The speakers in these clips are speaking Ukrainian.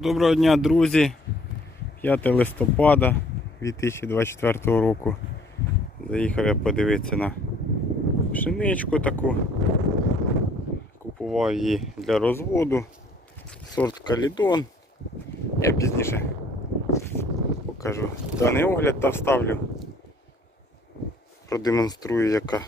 Доброго дня, друзі! 5 листопада 2024 року. Заїхав я подивитися на пшеничку таку. Купував її для розводу. Сорт Калідон. Я пізніше покажу даний огляд та вставлю. Продемонструю, яка,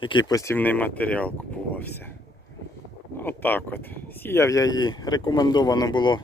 який посівний матеріал купувався. Отак от. Сіяв я її, рекомендовано було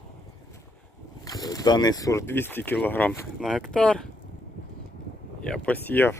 даний сорт 200 кг на гектар. Я посіяв,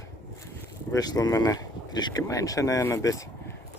вийшло в мене трішки менше, мабуть, десь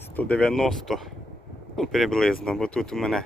190, ну приблизно, бо тут у мене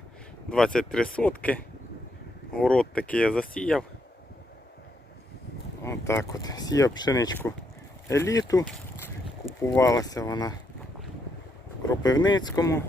23 сотки. Город такий я засіяв. Отак от. Сіяв пшеничку еліту. Купувалася вона в Кропивницькому.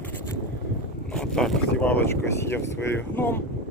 Отак сівалочкою сіяв свою гном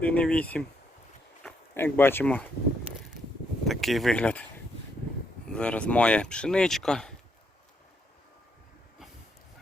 1,8. Як бачимо, такий вигляд зараз має пшеничка.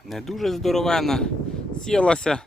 Не дуже здоровена. Сілася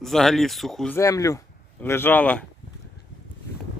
взагалі в суху землю, лежала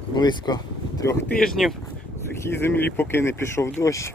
близько трьох тижнів в сухій землі, поки не пішов дощ,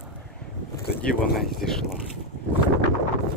тоді вона і зійшла. Ось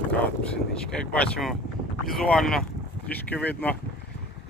Така от пшеничка. Як бачимо, візуально трішки видно,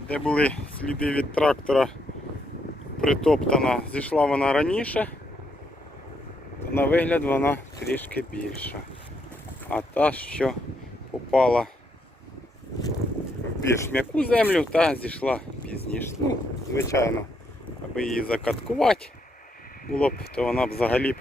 де були сліди від трактора притоптана. Зійшла вона раніше, то на вигляд вона трішки більша. А та, що попала в більш м'яку землю, та зійшла пізніше. Ну, звичайно, аби її закаткувати було б, то вона б взагалі б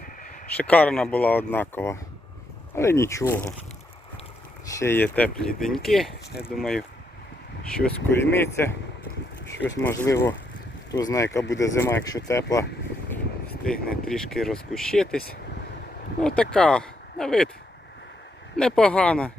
шикарна була однакова. Але нічого. Ще є теплі деньки. Я думаю, щось коріниться, щось можливо, хто знає, яка буде зима, якщо тепла, встигне трішки розкущитись. Ну така, на вид, непогана,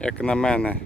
як на мене.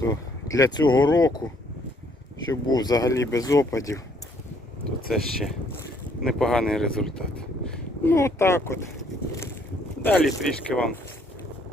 То для цього року, щоб був взагалі без опадів, то це ще непоганий результат. Ну так от. Далі трішки вам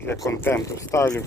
для контенту ставлю,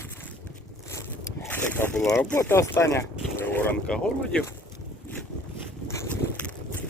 яка була робота остання, приворонка городів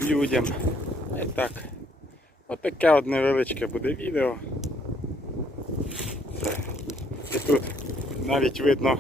людям. І так, отаке от невеличке буде відео. І тут навіть видно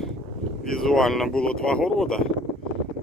візуально було два города.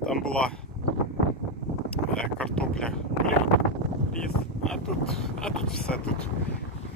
Там була е, картопля ліс, а тут, а тут все тут.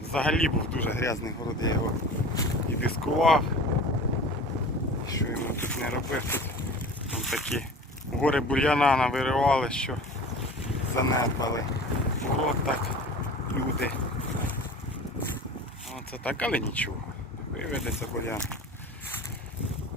Взагалі був дуже грязний город, я його і дискував. Що йому тут не робив, там такі гори бур'яна навиривали, що занедбали. Город так, люди. Оце так, але нічого. Виведеться бур'ян.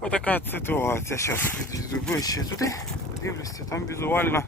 Отака ситуація. Зараз підійду ближче туди, подивлюся, там візуально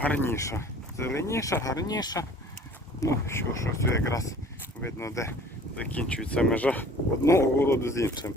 гарніша. Зеленіша, гарніша. Ну, що, що це якраз видно, де закінчується межа одного городу з іншим.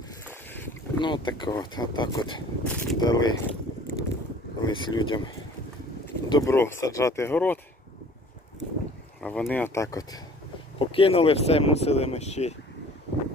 Ну так от, отак от дали колись людям добро саджати город. А вони отак от покинули все, мусили ми ще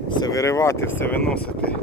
все виривати, все виносити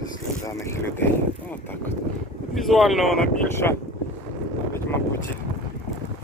після даних людей. Ну отак от. Візуально вона більша, навіть мабуть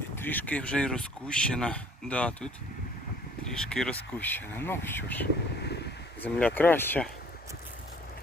і трішки вже й розкущена. Да, тут трішки розкущена. Ну що ж, земля краща.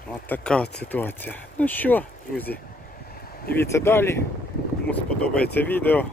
От така от ситуація. Ну що, друзі, дивіться далі. Кому сподобається відео.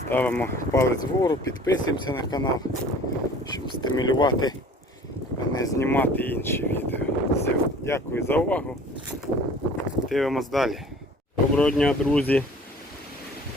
Ставимо палець вгору, підписуємося на канал, щоб стимулювати мене знімати інші відео. Все, дякую за увагу. Дивимось далі. Доброго дня, друзі!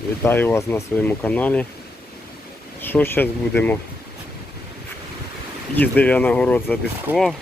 Вітаю вас на своєму каналі. Що зараз будемо? Їздив я на город задискував.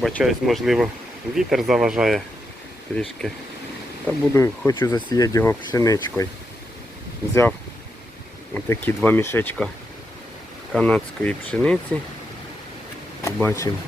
Вибачаюсь, можливо, вітер заважає трішки. Та буду, хочу засіяти його пшеничкою. Взяв отакі два мішечка канадської пшениці. Бачимо.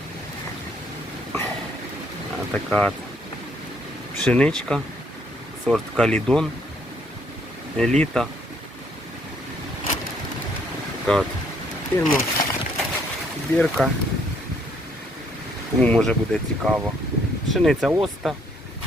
Така пшеничка, сорт Калідон, еліта. Така от фірма, бірка. Кому може буде цікаво. Пшениця оста,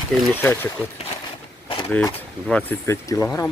такий мішечок от, дивіться, 25 кг.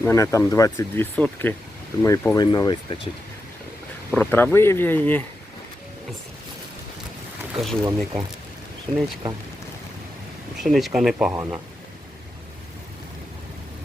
У мене там 22 сотки, тому і повинно вистачити. Протравив я її. Покажу вам яка пшеничка. Пшеничка непогана.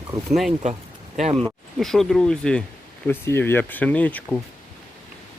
Крупненька, темна. Ну що, друзі, посіяв я пшеничку.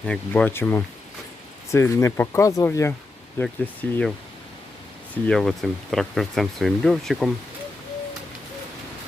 Як бачимо, це не показував я, як я сіяв. Сіяв оцим тракторцем своїм льовчиком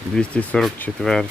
244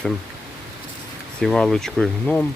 сівалочкою гном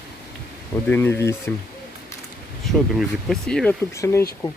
1,8. Що, друзі, посіяв я ту пшеничку.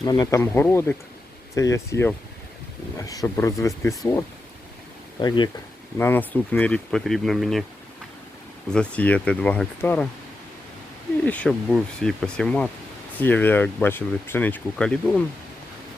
У мене там городик. Це я сіяв, щоб розвести сорт. Так як на наступний рік потрібно мені засіяти 2 гектара. І щоб був свій посівмат. Сіяв як бачили, пшеничку калідон,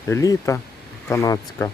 еліта канадська.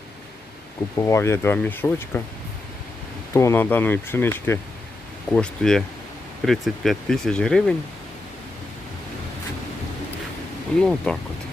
Купував я два мішочка. Тона даної пшенички коштує 35 тисяч гривень. Ну так от.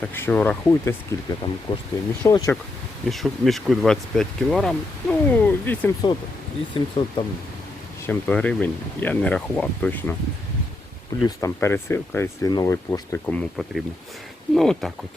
Так що рахуйте, скільки там коштує мішочок. Мішу, мішку 25 кг. Ну, 800, 800 там чим-то гривень. Я не рахував точно. Плюс там пересилка, якщо новою поштою кому потрібно. Ну отак от.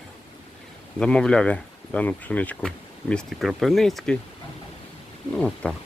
Замовляв я дану пшеничку в місті Кропивницький. Ну отак.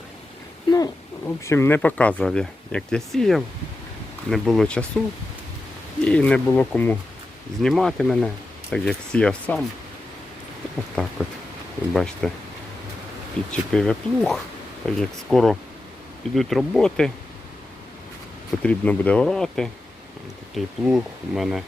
Ну, в общем, не показував я, як я сіяв, не було часу і не було кому знімати мене, так як сіяв сам. Отак от. Ви бачите, підчепив я плуг, так як скоро підуть роботи, потрібно буде орати. Такий плуг у мене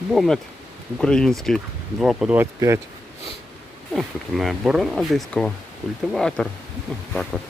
бомет український 2 по 25. Ну, тут у мене борона дискова, культиватор. Ну, так от.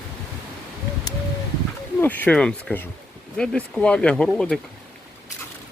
Ну, що я вам скажу? Задискував я городик.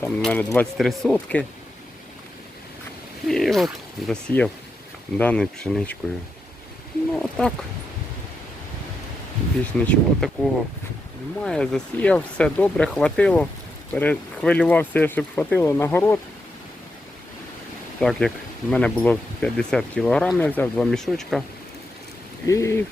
Там у мене 23 сотки. І от засіяв даною пшеничкою. Ну а так. Більш нічого такого немає. Засіяв, все добре, хватило. Перехвилювався, щоб хватило на город. Так як в мене було 50 кг, я взяв два мішочка. І в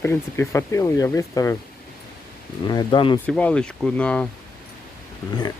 принципі хватило, я виставив е, дану сівалочку на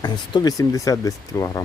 е, 180 десь кг.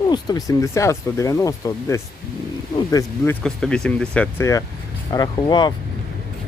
Ну, 180, 190, десь, ну, десь близько 180. Це я рахував.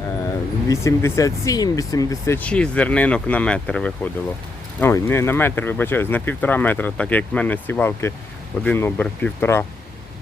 е, 87-86 зернинок на метр виходило. Ой, не на метр, вибачаюсь, на півтора метра, так як в мене сівалки один обер півтора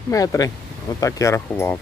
метри. Отак я рахував.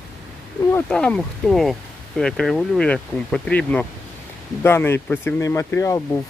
Ну а там хто, хто як регулює, кому потрібно. Даний посівний матеріал був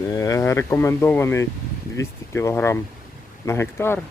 е, рекомендований 200 кг на гектар.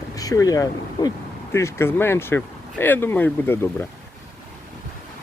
Так що я ну, трішки зменшив, я думаю, буде добре.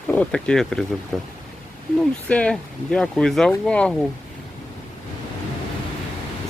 Ось такий от результат. Ну все, дякую за увагу,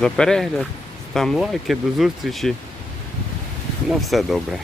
за перегляд, став лайки, до зустрічі. На все добре.